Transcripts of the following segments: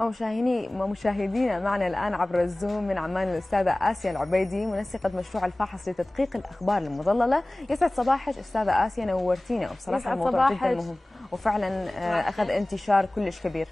ومشاهدينا معنا الآن عبر الزوم من عمان الأستاذة آسيا العبيدي منسقة مشروع الفاحص لتدقيق الأخبار المضللة. يسعد صباحك أستاذة آسيا نورتينا. وبصراحه الموضوع جدا. مهم. وفعلا آه، أخذ انتشار كلش كبير.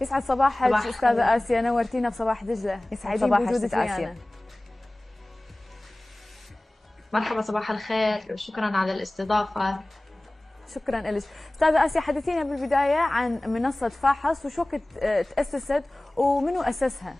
يسعد صباحك صباح أستاذة. آسيا نورتينا بصباح دجلة. يسعد صباحك آسيا. ويانا مرحبا صباح الخير. وشكرا على الاستضافة. شكرا لك أستاذة آسيا حدثينا بالبداية عن منصة فاحص وشو وقت آه، تأسست ومنو أسسها؟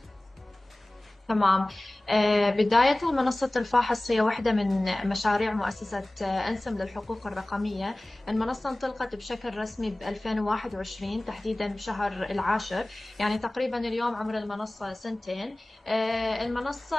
تمام. آه، بداية منصة الفاحص هي واحدة من مشاريع مؤسسة آه، أنسم للحقوق الرقمية. المنصة انطلقت بشكل رسمي ب 2021 تحديدا بشهر العاشر يعني تقريبا اليوم عمر المنصة سنتين. المنصة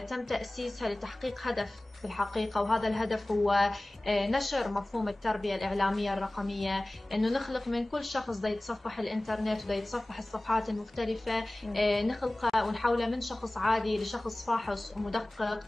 تم تأسيسها لتحقيق هدف في الحقيقة وهذا الهدف هو آه، نشر مفهوم التربية الإعلامية الرقمية إنه نخلق من كل شخص دا يتصفح الإنترنت ودا يتصفح الصفحات المختلفة آه، نخلقه ونحوله من شخص عادي لشخص فاحص ومدقق.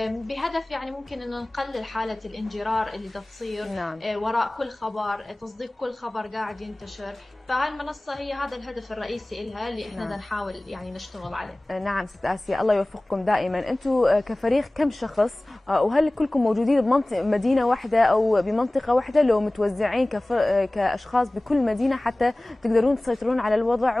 بهدف يعني ممكن إنه نقلل حالة الانجرار اللي دا تصير نعم. آه، وراء كل خبر تصديق كل خبر قاعد ينتشر. فهاي المنصة هي هذا الهدف الرئيسي إلها اللي إحنا نعم. نحاول يعني نشتغل عليه. نعم ست آسيا الله يوفقكم دائما. أنتم آه، كفريق كم شخص؟ وهل كلكم موجودين بمنطقه مدينة واحدة أو بمنطقة واحدة لو متوزعين كف... آه، كأشخاص بكل مدينة حتى تقدرون تسيطرون على الوضع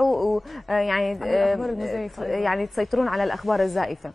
ويعني الأخبار المزيفة أيضاً. يعني تسيطرون على الأخبار الزائفة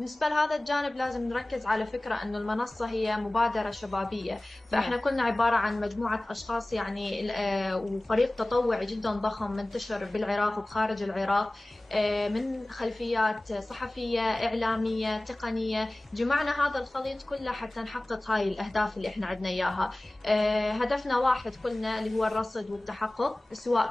بالنسبة لهذا الجانب لازم نركز على فكرة أنه المنصة هي مبادرة شبابية. فإحنا كلنا عبارة عن مجموعة أشخاص يعني آه، وفريق تطوعي جدا ضخم منتشر بالعراق وخارج العراق آه، من خلفيات صحفية إعلامية تقنية. جمعنا هذا الخليط كله حتى نحقق هاي الأهداف اللي إحنا عندنا إياها. آه، هدفنا واحد كلنا اللي هو الرصد والتحقق سواء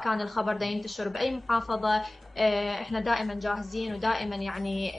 كان الخبر ده ينتشر بأي محافظة إحنا دائما جاهزين ودائما يعني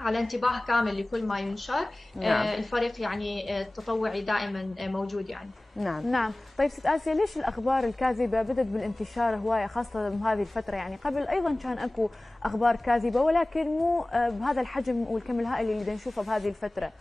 على انتباه كامل لكل ما ينشر. نعم. آه، الفريق يعني آه، التطوعي دائما آه، موجود يعني. نعم. نعم. طيب ست اسيا ليش الأخبار الكاذبة بدت بالانتشار هواية خاصة بهذه الفترة يعني؟ قبل أيضا كان أكو أخبار كاذبة ولكن مو بهذا الحجم والكم الهائل اللي بدنا نشوفه بهذه الفترة.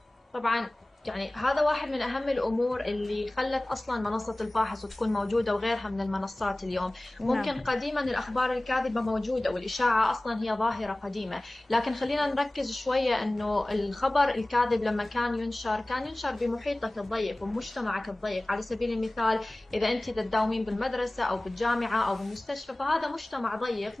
طبعا يعني هذا واحد من أهم الأمور اللي خلت أصلا منصة الفاحص وتكون موجودة وغيرها من المنصات اليوم. ممكن نعم. قديما الأخبار الكاذبة موجودة والإشاعة أصلا هي ظاهرة قديمة. لكن خلينا نركز شوية إنه الخبر الكاذب لما كان ينشر كان ينشر بمحيطك الضيق ومجتمعك الضيق. على سبيل المثال إذا أنت تداومين بالمدرسة أو بالجامعة أو بالمستشفى فهذا مجتمع ضيق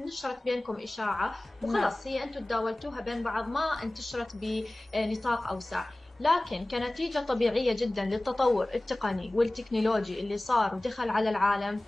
نشرت بينكم إشاعة. وخلاص هي أنتم تداولتوها بين بعض ما انتشرت بنطاق أوسع. لكن كنتيجة طبيعية جدا للتطور التقني والتكنولوجي اللي صار ودخل على العالم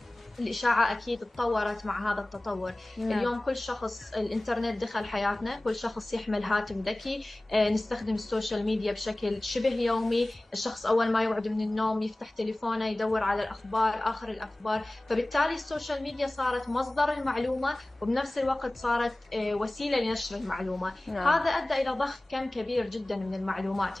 الإشاعة أكيد تطورت مع هذا التطور. نعم. اليوم كل شخص الإنترنت دخل حياتنا كل شخص يحمل هاتف ذكي آه، نستخدم ال social media بشكل شبه يومي. الشخص أول ما يقعد من النوم يفتح تليفونه يدور على الأخبار آخر الأخبار. فبالتالي ال social media صارت مصدر المعلومة وبنفس الوقت صارت آه، وسيلة لنشر المعلومة. نعم. هذا أدى إلى ضخ كم كبير جدا من المعلومات.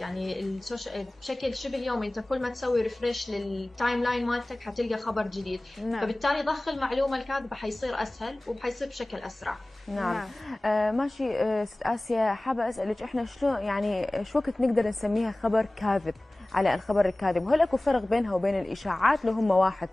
يعني ال social بشكل شبه يومي أنت كل ما تسوي refresh لل timeline مالتك حتلقى خبر جديد. نعم. فبالتالي ضخ المعلومة الكاذبه حيصير أسهل وبحيصير بشكل أسرع. نعم. آه ماشي آه ست آسيا حابة أسألك إحنا شلون يعني شو وقت نقدر نسميها خبر كاذب؟ على الخبر الكاذب. وهل أكو فرق بينها وبين الإشاعات لو هم واحد؟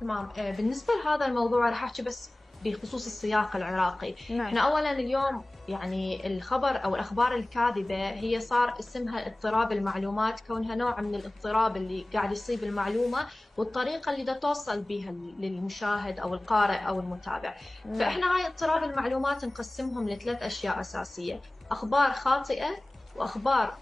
تمام. آه، بالنسبة لهذا الموضوع راح أحكي بس بخصوص السياق العراقي. نعم. إحنا اولا اليوم يعني الخبر أو الأخبار الكاذبة هي صار اسمها اضطراب المعلومات كونها نوع من الاضطراب اللي قاعد يصيب المعلومة والطريقة اللي دا توصل بها للمشاهد أو القارئ أو المتابع. فإحنا هاي اضطراب المعلومات نقسمهم لثلاث أشياء أساسية أخبار خاطئة وأخبار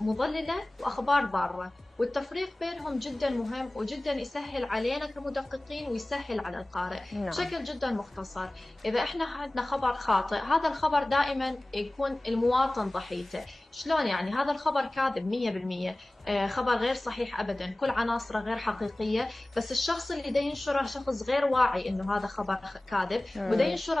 مضللة وأخبار ضارة. والتفريق بينهم جدا مهم وجدا يسهل علينا كمدققين ويسهل على القارئ نعم. بشكل جدا مختصر إذا إحنا عندنا خبر خاطئ هذا الخبر دائما يكون المواطن ضحيته شلون يعني؟ هذا الخبر كاذب مية بالمية. آه، خبر غير صحيح أبدا. كل عناصره غير حقيقية. بس الشخص اللي دا ينشره شخص غير واعي إنه هذا خبر كاذب. ودا ينشره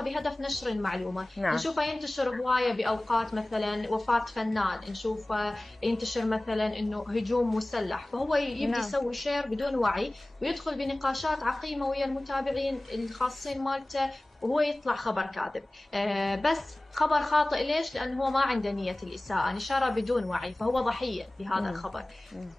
بهدف نشر المعلومة. نعم. نشوفه ينتشر هواية بأوقات مثلا وفاة فنان. نشوفه ينتشر مثلا إنه هجوم مسلح. فهو يبدي نعم. يسوي شير بدون وعي ويدخل بنقاشات عقيمة ويا المتابعين الخاصين مالته. وهو يطلع خبر كاذب آه، بس خبر خاطئ ليش؟ لأنه هو ما عنده نية الإساءة نشره بدون وعي فهو ضحية لهذا. الخبر.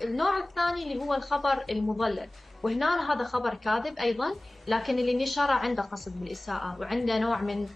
النوع الثاني اللي هو الخبر المضلل وهنا هذا خبر كاذب أيضا لكن اللي نشره عنده قصد بالإساءة وعنده نوع من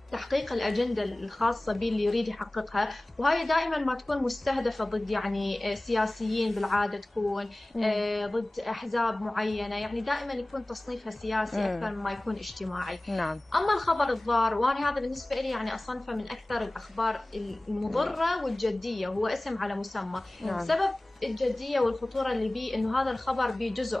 تحقيق الأجندة الخاصة به اللي يريد يحققها. وهي دائما ما تكون مستهدفة ضد يعني سياسيين بالعادة تكون آه، ضد أحزاب معينة. يعني دائما يكون تصنيفها سياسي مم. أكثر مما يكون اجتماعي. نعم. أما الخبر الضار وأنا هذا بالنسبة لي يعني أصنفه من أكثر الأخبار المضرة والجدية. هو اسم على مسمى. نعم. سبب الجدية والخطورة اللي بيه إنه هذا الخبر بيه جزء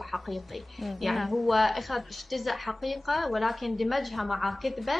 حقيقي. يعني نعم. هو أخذ اجتزأ حقيقة ولكن دمجها مع كذبة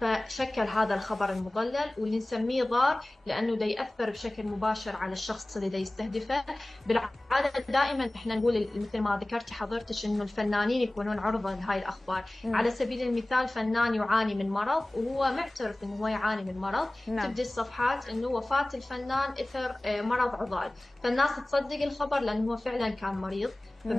فشكل هذا الخبر المضلل واللي نسميه ضار لأنه دا يأثر بشكل مباشر على الشخص اللي دا يستهدفه. بالعادة دائما إحنا نقول مثل ما ذكرتي حضرتك إنه الفنانين يكونون عرضة لهاي الأخبار. مم. على سبيل المثال فنان يعاني من مرض وهو معترف إنه هو يعاني من مرض. نعم. تبدي الصفحات إنه وفاة الفنان إثر آه، مرض عضال. فالناس تصدق الخبر لأنه هو فعلا كان مريض نعم.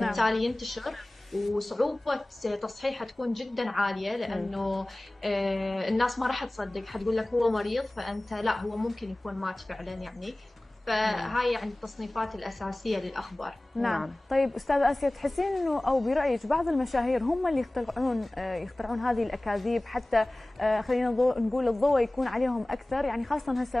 فبالتالي ينتشر. وصعوبة تصحيحها تكون جدا عالية لأنه آه، الناس ما راح تصدق حتقول لك هو مريض فأنت لا هو ممكن يكون مات فعلا يعني. فهاي يعني التصنيفات الأساسية للأخبار. نعم. نعم. طيب استاذه آسيا تحسين إنه أو برأيك بعض المشاهير هم اللي يخترعون آه، يخترعون هذه الأكاذيب حتى آه، خلينا نقول الضوء يكون عليهم أكثر؟ يعني خاصة هسه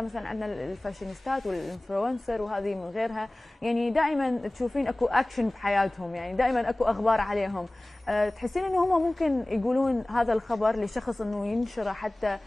مثلا عندنا الفاشينيستات والإنفلونسر وهذه من غيرها. يعني دائما تشوفين أكو أكشن بحياتهم يعني دائما أكو أخبار عليهم. آه، تحسين إنه هم ممكن يقولون هذا الخبر لشخص إنه ينشره حتى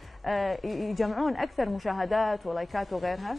يجمعون أكثر مشاهدات ولايكات وغيرها؟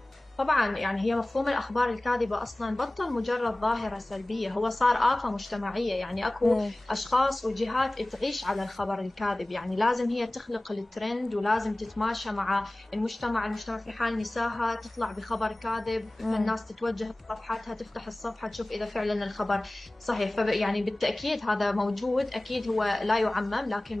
طبعا يعني هي مفهوم الأخبار الكاذبة أصلا بطل مجرد ظاهرة سلبية هو صار آفة مجتمعية يعني أكو مم. أشخاص وجهات تعيش على الخبر الكاذب يعني لازم هي تخلق الترند ولازم تتماشى مع المجتمع المجتمع في حال نساها تطلع بخبر كاذب مم. فالناس تتوجه لصفحاتها تفتح الصفحة تشوف إذا فعلا الخبر صحيح فب يعني بالتأكيد هذا موجود أكيد هو لا يعمم لكن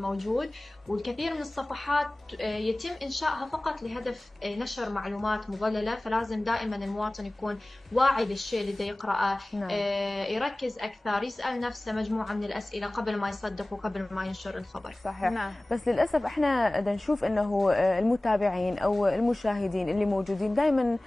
موجود والكثير من الصفحات آه، يتم إنشائها فقط لهدف آه، نشر معلومات مضللة فلازم دائما المواطن يكون واعي للشيء اللي دا يقرأه نعم. آه، يركز أكثر يسأل نفسه مجموعة من الأسئلة قبل ما يصدق وقبل ما ينشر الخبر. صحيح. نعم. بس للأسف إحنا نشوف إنه آه، المتابعين أو المشاهدين اللي موجودين دائما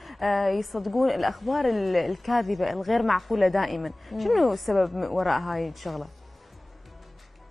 يصدقون الأخبار ال- الكاذبة الغير معقولة دائما. مم. شنو السبب وراء هاي الشغله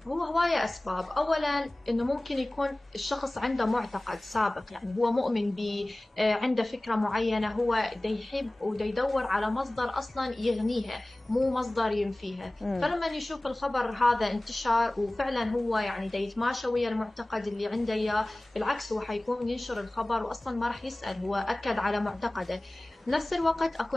هو هواية أسباب. أولا أنه ممكن يكون الشخص عنده معتقد سابق يعني هو مؤمن ب آه، عنده فكرة معينة هو دا يحب ودا يدور على مصدر أصلا يغنيها مو مصدر ينفيها. مم. فلما يشوف الخبر هذا انتشر وفعلا هو يعني دا يتماشى ويا المعتقد اللي عنده إياه بالعكس هو حيكون ينشر الخبر وأصلا ما راح يسأل هو أكد على معتقده. بنفس الوقت أكو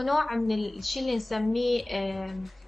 نوع من الشيء اللي نسميه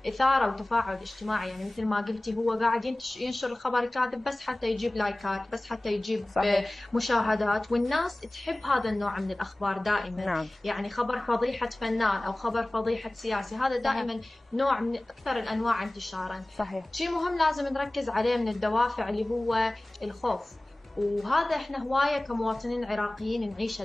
إثارة وتفاعل اجتماعي. يعني مثل ما قلتي هو قاعد ينشر الخبر الكاذب بس حتى يجيب لايكات بس حتى يجيب صحيح. آه، مشاهدات. والناس تحب هذا النوع من الأخبار دائما. نعم. يعني خبر فضيحة فنان أو خبر فضيحة سياسي هذا دائما نوع من أكثر الأنواع انتشارا. صحيح. شيء مهم لازم نركز عليه من الدوافع اللي هو الخوف. وهذا إحنا هواية كمواطنين عراقيين نعيشه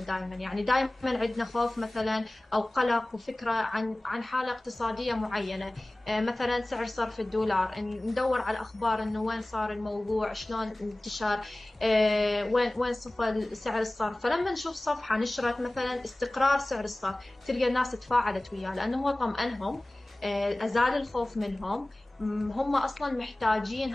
دائما يعني دائما عندنا خوف مثلا أو قلق وفكرة عن عن حالة اقتصادية معينة. آه، مثلا سعر صرف الدولار ندور على أخبار إنه وين صار الموضوع شلون انتشر آه، وين وين صفى سعر الصرف. فلما نشوف صفحة نشرت مثلا استقرار سعر الصرف تلقى الناس تفاعلت وياه لأنه هو طمأنهم آه، أزال الخوف منهم. هم أصلا محتاجين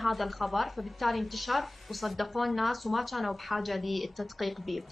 هذا الخبر فبالتالي انتشر وصدقوه الناس وما كانوا بحاجة للتدقيق به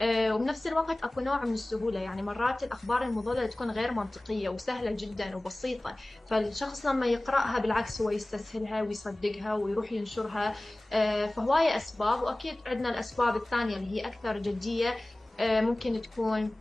آه، وبنفس الوقت أكو نوع من السهولة يعني مرات الأخبار المضلله تكون غير منطقية وسهلة جدا وبسيطة فالشخص لما يقرأها بالعكس هو يستسهلها ويصدقها ويروح ينشرها. آه، فهواية أسباب وأكيد عندنا الأسباب الثانية اللي هي أكثر جدية. آه، ممكن تكون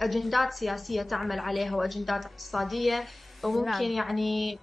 أجندات سياسية تعمل عليها وأجندات اقتصادية. وممكن نعم. يعني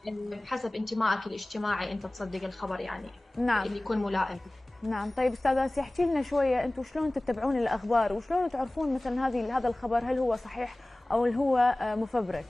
حسب انتمائك الاجتماعي أنت تصدق الخبر يعني نعم. اللي يكون ملائم. نعم. طيب استاذه اسيا احكي لنا شوية أنتم شلون تتبعون الأخبار؟ وشلون تعرفون مثلا هذه هذا الخبر؟ هل هو صحيح أو هل هو آه، مفبرك؟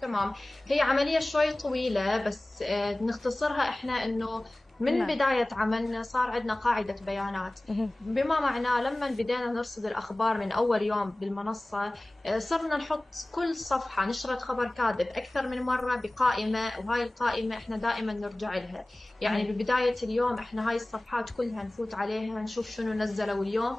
تمام. هي عملية شوي طويلة بس آه، نختصرها إحنا إنه من نعم. بداية عملنا صار عندنا قاعدة بيانات. بما معناه لما بدينا نرصد الأخبار من أول يوم بالمنصة آه، صرنا نحط كل صفحة نشرت خبر كاذب أكثر من مرة بقائمة وهاي القائمة إحنا دائما نرجع لها يعني. ببداية اليوم إحنا هاي الصفحات كلها نفوت عليها نشوف شنو نزلوا اليوم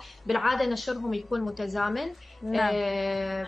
بالعادة نشرهم يكون متزامن نعم. آه،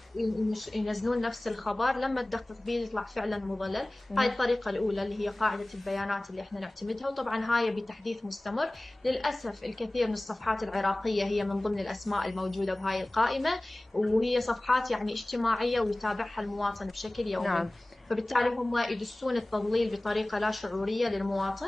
ينزلون نفس الخبر لما تدقق بيه يطلع فعلا مضلل. هاي الطريقة الأولى اللي هي قاعدة البيانات اللي إحنا نعتمدها وطبعا هاي بتحديث مستمر. للأسف الكثير من الصفحات العراقية هي من ضمن الأسماء الموجودة بهاي القائمة وهي صفحات يعني اجتماعية ويتابعها المواطن بشكل يومي. نعم. فبالتالي هم يدسون التضليل بطريقة لا شعورية للمواطن.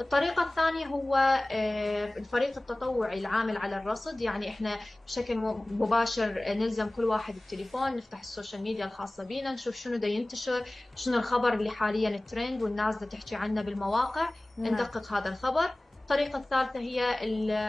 الطريقة الثانية هو آه، الفريق التطوعي العامل على الرصد. يعني إحنا بشكل مباشر نلزم كل واحد التليفون نفتح ال social media الخاصة بينا نشوف شنو دا ينتشر شنو الخبر اللي حاليا الترند والناس دا تحكي عنه بالمواقع. نعم. ندقق هذا الخبر. الطريقة الثالثة هي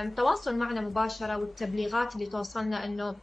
التواصل معنا مباشرة والتبليغات اللي توصلنا إنه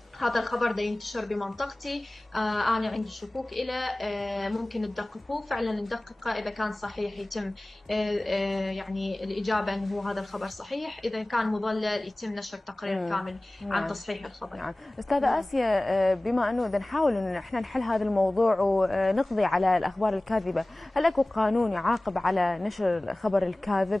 هذا الخبر ده ينتشر بمنطقتي. آه أنا عندي شكوك إلى آه ممكن تدققوه فعلا ندققه إذا كان صحيح يتم آه آه يعني الإجابة أنه هو هذا الخبر صحيح. إذا كان مضلل يتم نشر تقرير مم. كامل نعم. عن تصحيح الخبر. نعم. أستاذة آسيا آه، بما أنه بدنا نحاول إنه إحنا نحل هذا الموضوع ونقضي على الأخبار الكاذبة هل أكو قانون يعاقب على نشر الخبر الكاذب؟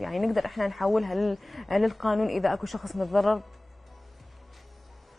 يعني نقدر إحنا نحولها لل- للقانون إذا أكو شخص متضرر؟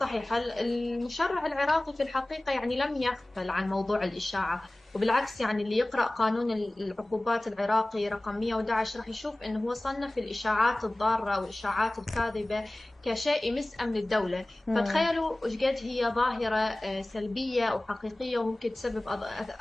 صحيح ال- المشرع العراقي في الحقيقة يعني لم يغفل عن موضوع الإشاعة وبالعكس يعني اللي يقرأ قانون ال- العقوبات العراقي رقم 111 راح يشوف إنه هو صنف الإشاعات الضارة والإشاعات الكاذبة كشيء يمس أمن الدولة مم. فتخيلوا قد هي ظاهرة آه، سلبية وحقيقية وممكن تسبب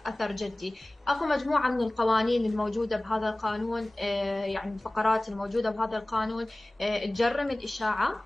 أثر جدي. أكو مجموعة من القوانين الموجودة بهذا القانون آه، يعني الفقرات الموجودة بهذا القانون آه، تجرم الإشاعة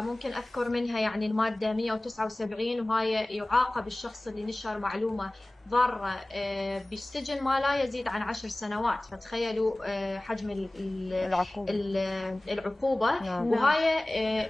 ممكن أذكر منها يعني المادة 179 وهاي يعاقب الشخص اللي نشر معلومة. ضارة آه، بالسجن ما لا يزيد عن عشر سنوات. فتخيلوا آه، حجم ال- ال- العقوبة. ال- العقوبة. نعم. وهاي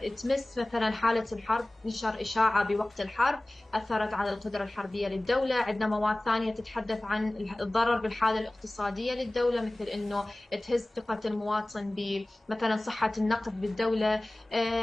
آه، تمس مثلا حالة الحرب نشر إشاعة بوقت الحرب أثرت على القدرة الحربية للدولة. عندنا مواد ثانية تتحدث عن الضرر بالحالة الاقتصادية للدولة مثل أنه تهز ثقة المواطن بمثلا صحة النقد بالدولة.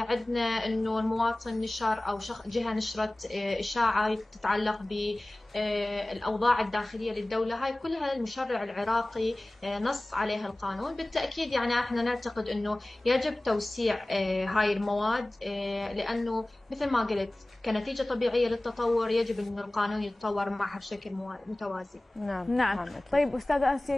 عندنا أنه المواطن نشر أو شخ... جهة نشرت إشاعة تتعلق ب الأوضاع الداخلية للدولة. هاي كلها المشرع العراقي آه، نص عليها القانون. بالتأكيد يعني إحنا نعتقد أنه يجب توسيع آه، هاي المواد آه، لأنه مثل ما قلت كنتيجة طبيعية للتطور يجب أن القانون يتطور معها بشكل متوازي. نعم نعم. أكيد. طيب أستاذة آسيا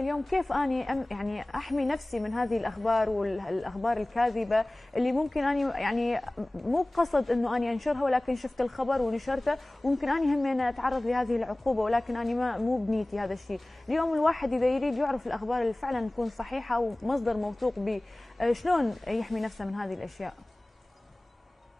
اليوم كيف أني أم يعني أحمي نفسي من هذه الأخبار والأخبار الكاذبة اللي ممكن أني يعني مو بقصد إنه أني أنشرها ولكن شفت الخبر ونشرته وممكن أني هم أنا أتعرض لهذه العقوبة ولكن اني ما مو بنيتي هذا الشيء. اليوم الواحد إذا يريد يعرف الأخبار اللي فعلا تكون صحيحة ومصدر موثوق به آه، شلون يحمي نفسه من هذه الأشياء؟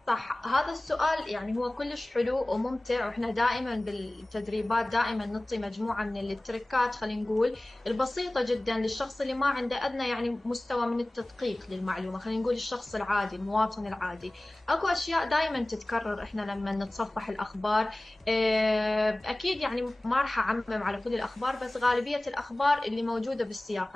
صح هذا السؤال يعني هو كلش حلو وممتع وإحنا دائما بالتدريبات دائما نعطي مجموعة من التركات خلينا نقول البسيطة جدا للشخص اللي ما عنده أدنى يعني مستوى من التدقيق للمعلومة خلينا نقول الشخص العادي المواطن العادي. أكو أشياء دائما تتكرر إحنا لما نتصفح الأخبار. آه، أكيد يعني ما راح أعمم على كل الأخبار بس غالبية الأخبار اللي موجودة بالسياق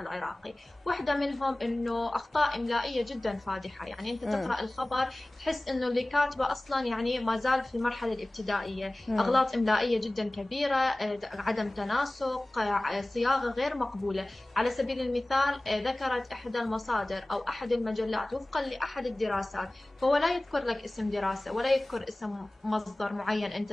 العراقي. واحدة منهم إنه أخطاء إملائية جدا فادحة يعني أنت. تقرأ الخبر تحس إنه اللي كاتبة أصلا يعني ما زال في المرحلة الابتدائية. مم. أغلاط إملائية جدا كبيرة آه، عدم تناسق آه، صياغة غير مقبولة. على سبيل المثال آه، ذكرت إحدى المصادر أو أحد المجلات وفقا لأحد الدراسات. فهو لا يذكر لك اسم دراسة ولا يذكر اسم مصدر معين أنت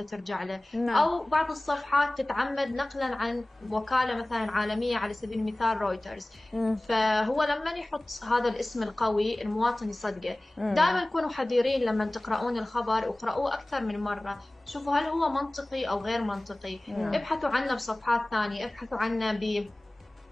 ترجع له نعم أو بعض الصفحات تتعمد نقلا عن وكالة مثلا عالمية على سبيل المثال رويترز مم. فهو لما يحط هذا الاسم القوي المواطن يصدقه مم. دائما كونوا حذرين لما تقرؤون الخبر واقرأوه أكثر من مرة شوفوا هل هو منطقي أو غير منطقي نعم. ابحثوا عنه بصفحات ثانية ابحثوا عنه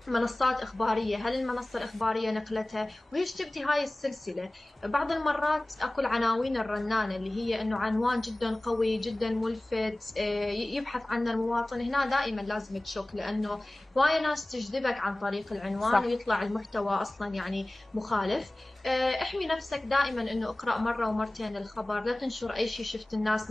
بمنصات إخبارية؟ هل المنصة الإخبارية نقلتها؟ وهيش تبدي هاي السلسلة؟ بعض المرات أكو العناوين الرنانة اللي هي أنه عنوان جدا قوي جدا ملفت آه، يبحث عنه المواطن. هنا دائما لازم تشك لأنه هواية ناس تجذبك عن طريق العنوان صح. ويطلع المحتوى أصلا يعني مخالف آه، احمي نفسك دائما إنه اقرأ مرة ومرتين الخبر لا تنشر أي شيء شفت الناس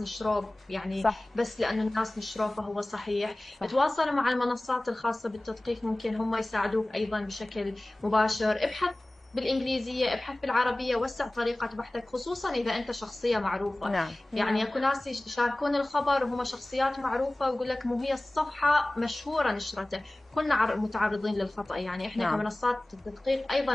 نشروه يعني صح بس لأنه الناس نشروه فهو صحيح صح. تواصلوا مع المنصات الخاصة بالتدقيق ممكن هم يساعدوك أيضا بشكل مباشر ابحث بالإنجليزية ابحث بالعربية وسع طريقة بحثك خصوصا إذا أنت شخصية معروفة. نعم. يعني أكو ناس يشاركون الخبر وهم شخصيات معروفة ويقول لك مو هي الصفحة مشهورة نشرته. كنا متعرضين للخطأ. يعني إحنا نعم. كمنصات التدقيق أيضا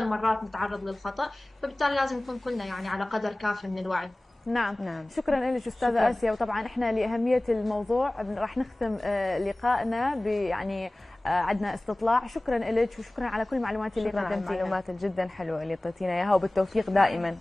مرات نتعرض للخطأ. فبالتالي لازم نكون كلنا يعني على قدر كافي من الوعي. نعم. نعم. شكرا لك أستاذة شكرا. آسيا. وطبعا إحنا لأهمية الموضوع. راح نختم آه، لقائنا يعني آه، عندنا استطلاع. شكرا لك وشكرا على كل المعلومات اللي قدمتيها. المعلومات جدا حلوة اللي أعطيتينا إياها وبالتوفيق دائما.